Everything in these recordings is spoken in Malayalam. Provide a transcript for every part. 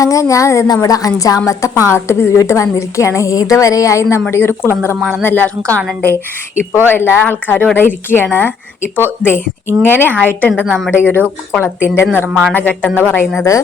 അങ്ങനെ ഞാൻ നമ്മുടെ അഞ്ചാമത്തെ പാർട്ട് വീഡിയോ ഇട്ട് വന്നിരിക്കുകയാണ്. ഏതുവരെയായി നമ്മുടെ ഈ ഒരു കുളം നിർമ്മാണം എന്ന് എല്ലാവർക്കും കാണണ്ടേ? ഇപ്പോൾ എല്ലാ ആൾക്കാരും ഇവിടെ ഇരിക്കുകയാണ്. ഇപ്പോൾ ദേ ഇങ്ങനെ ആയിട്ടുണ്ട് നമ്മുടെ ഈ ഒരു കുളത്തിന്റെ നിർമ്മാണ ഘട്ടം എന്ന് പറയുന്നത്.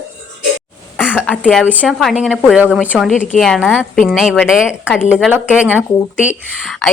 അത്യാവശ്യം പണി ഇങ്ങനെ പുരോഗമിച്ചുകൊണ്ടിരിക്കുകയാണ് പിന്നെ ഇവിടെ കല്ലുകളൊക്കെ ഇങ്ങനെ കൂട്ടി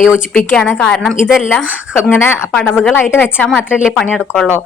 യോജിപ്പിക്കുകയാണ്. കാരണം ഇതെല്ലാം ഇങ്ങനെ പടവുകളായിട്ട് വെച്ചാൽ മാത്രമല്ലേ പണിയെടുക്കുള്ളൂ.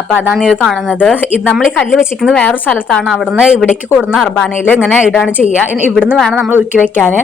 അപ്പൊ അതാണ് ഇത് കാണുന്നത്. ഇത് നമ്മൾ ഈ കല്ല് വെച്ചിരിക്കുന്നത് വേറൊരു സ്ഥലത്താണ്. അവിടുന്ന് ഇവിടേക്ക് കൊടുന്ന അർബാനയിൽ ഇങ്ങനെ ഇടാണ് ചെയ്യുക. ഇവിടുന്ന് വേണം നമ്മൾ ഒരുക്കി വെക്കാൻ.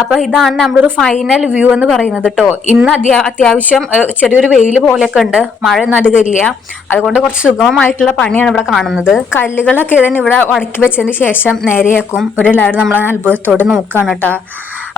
അപ്പോൾ ഇതാണ് നമ്മുടെ ഒരു ഫൈനൽ വ്യൂ എന്ന് പറയുന്നത് കേട്ടോ ഇന്ന് അത്യാ അത്യാവശ്യം ചെറിയൊരു വെയിൽ പോലെയൊക്കെ ഉണ്ട്. മഴ ഒന്നും അധികം ഇല്ല. അതുകൊണ്ട് കുറച്ച് സുഗമമായിട്ടുള്ള പണിയാണ് ഇവിടെ കാണുന്നത്. കല്ലുകളൊക്കെ ഇതിന് ഇവിടെ വടക്കി വെച്ചതിന് ശേഷം നേരെയാക്കും. ഇവരെല്ലാവരും നമ്മളെ അത്ഭുതത്തോടെ നോക്കുകയാണ് കേട്ടോ.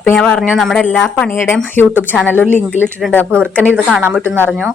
അപ്പോൾ ഞാൻ പറഞ്ഞു നമ്മുടെ എല്ലാ പണിയുടെയും യൂട്യൂബ് ചാനലിൽ ഒരു ലിങ്കിൽ ഇട്ടിട്ടുണ്ട്. അപ്പോൾ ഇവർക്ക് തന്നെ ഇത് കാണാൻ പറ്റുമെന്ന് പറഞ്ഞു.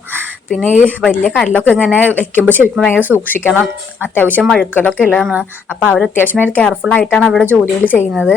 പിന്നെ ഈ വലിയ കല്ലൊക്കെ ഇങ്ങനെ വെക്കുമ്പോൾ ശരിക്കും ഭയങ്കര സൂക്ഷിക്കണം. അത്യാവശ്യം വഴുക്കലൊക്കെ ഉള്ളതാണ്. അപ്പോൾ അവർ അത്യാവശ്യം ഭയങ്കര കെയർഫുൾ ആയിട്ടാണ് അവരുടെ ജോലികൾ ചെയ്യുന്നത്.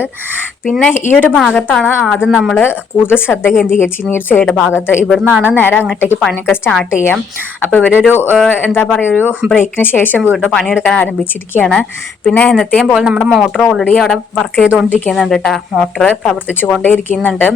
പിന്നെ ഈ ഒരു ഭാഗത്താണ് ആദ്യം നമ്മൾ കൂടുതൽ ശ്രദ്ധ കേന്ദ്രീകരിച്ചിരുന്നത്. ഈ ഒരു സൈഡ് ഭാഗത്ത്. ഇവിടുന്നാണ് നേരെ അങ്ങോട്ടേക്ക് പണിയൊക്കെ സ്റ്റാർട്ട് ചെയ്യാം. അപ്പോൾ ഇവരൊരു എന്താ പറയുക ഒരു ബ്രേക്കിന് ശേഷം വീണ്ടും പണിയെടുക്കാൻ ആരംഭിച്ചിരിക്കുകയാണ്. പിന്നെ എന്നത്തെയും പോലെ നമ്മുടെ മോട്ടർ ഓൾറെഡി അവിടെ വർക്ക് ചെയ്തുകൊണ്ടിരിക്കുന്നുണ്ട് കേട്ടോ മോട്ടർ പ്രവർത്തിച്ചുകൊണ്ടേ ഇരിക്കുന്നുണ്ട്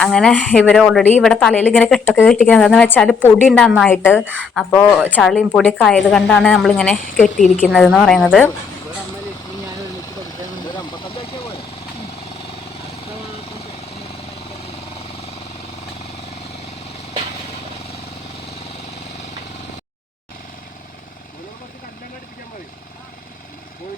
അങ്ങനെ ഇവർ ഓൾറെഡി ഇവിടെ തലയിൽ ഇങ്ങനെ കെട്ടൊക്കെ കെട്ടിക്കുന്നത് എന്ന് വെച്ചാൽ പൊടി ഉണ്ട് നന്നായിട്ട് അപ്പോൾ ചളിയും പൊടിയൊക്കെ ആയത് കൊണ്ടാണ് നമ്മളിങ്ങനെ കെട്ടിയിരിക്കുന്നത് എന്ന് പറയുന്നത്.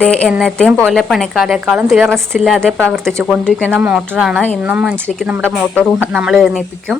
ദേ എന്നത്തെയും പോലെ പണിക്കാരേക്കാളും തീരെ റെസ്റ്റ് ഇല്ലാതെ പ്രവർത്തിച്ചു കൊണ്ടിരിക്കുന്ന മോട്ടറാണ് ഇന്നും മനുഷ്യർക്ക് നമ്മുടെ മോട്ടോർ നമ്മൾ എഴുന്നേൽപ്പിക്കും.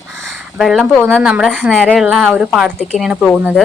വെള്ളം പോകുന്നത് നമ്മുടെ നേരെയുള്ള ആ ഒരു പാടത്തേക്ക് തന്നെയാണ് പോകുന്നത്.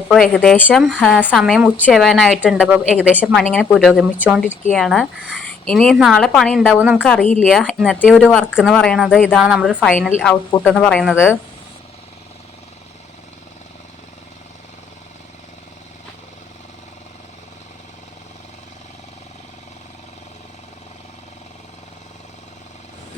ഇപ്പോൾ ഏകദേശം സമയം ഉച്ചയാവാനായിട്ടുണ്ട്. അപ്പോൾ ഏകദേശം പണി ഇങ്ങനെ പുരോഗമിച്ചുകൊണ്ടിരിക്കുകയാണ്. ഇനി നാളെ പണി ഉണ്ടാവും നമുക്കറിയില്ല. ഇന്നത്തെ ഒരു വർക്ക് എന്ന് പറയുന്നത് ഇതാണ് നമ്മുടെ ഫൈനൽ ഔട്ട്പുട്ട് എന്ന് പറയുന്നത്.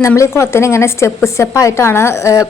നമ്മൾ ഈ കുളത്തിന് ഇങ്ങനെ സ്റ്റെപ്പ് സ്റ്റെപ്പായിട്ടാണ്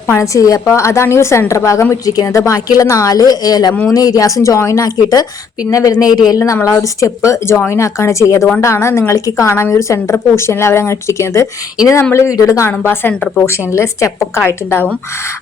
പണി ചെയ്യുക. അപ്പോൾ അതാണ് ഈ ഒരു സെന്റർ ഭാഗം വിട്ടിരിക്കുന്നത്. ബാക്കിയുള്ള നാല് അല്ല മൂന്ന് ഏരിയാസും ജോയിൻ ആക്കിയിട്ട് പിന്നെ വരുന്ന ഏരിയയിൽ നമ്മൾ ആ ഒരു സ്റ്റെപ്പ് ജോയിൻ ആക്കുകയാണ് ചെയ്യുക. അതുകൊണ്ടാണ് നിങ്ങൾക്ക് കാണാൻ ഈ ഒരു സെന്റർ പോർഷനിൽ അവർ അങ്ങനെ ഇട്ടിരിക്കുന്നത്. ഇനി നമ്മൾ വീഡിയോയിൽ കാണുമ്പോൾ ആ സെന്റർ പോർഷനിൽ സ്റ്റെപ്പൊക്കെ ആയിട്ടുണ്ടാവും.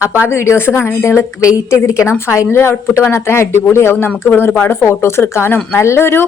അപ്പോൾ ആ വീഡിയോസ് കാണാൻ നിങ്ങൾ വെയിറ്റ് ചെയ്തിരിക്കണം. ഫൈനൽ ഔട്ട്പുട്ട് വന്നാൽ അത്രയും അടിപൊളിയാവും. നമുക്ക് ഇവിടെ ഒരുപാട് ഫോട്ടോസ് എടുക്കാനും നല്ലൊരു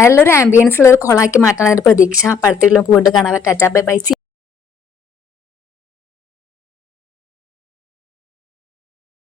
നല്ലൊരു ആംബിയൻസ് ഉള്ള ഒരു കൊളാക്കി മാറ്റാൻ അതിന്റെ പ്രതീക്ഷ. പടത്തിൽ നമുക്ക് വീണ്ടും കാണാൻ പറ്റാറ്റ ബൈ ബൈ.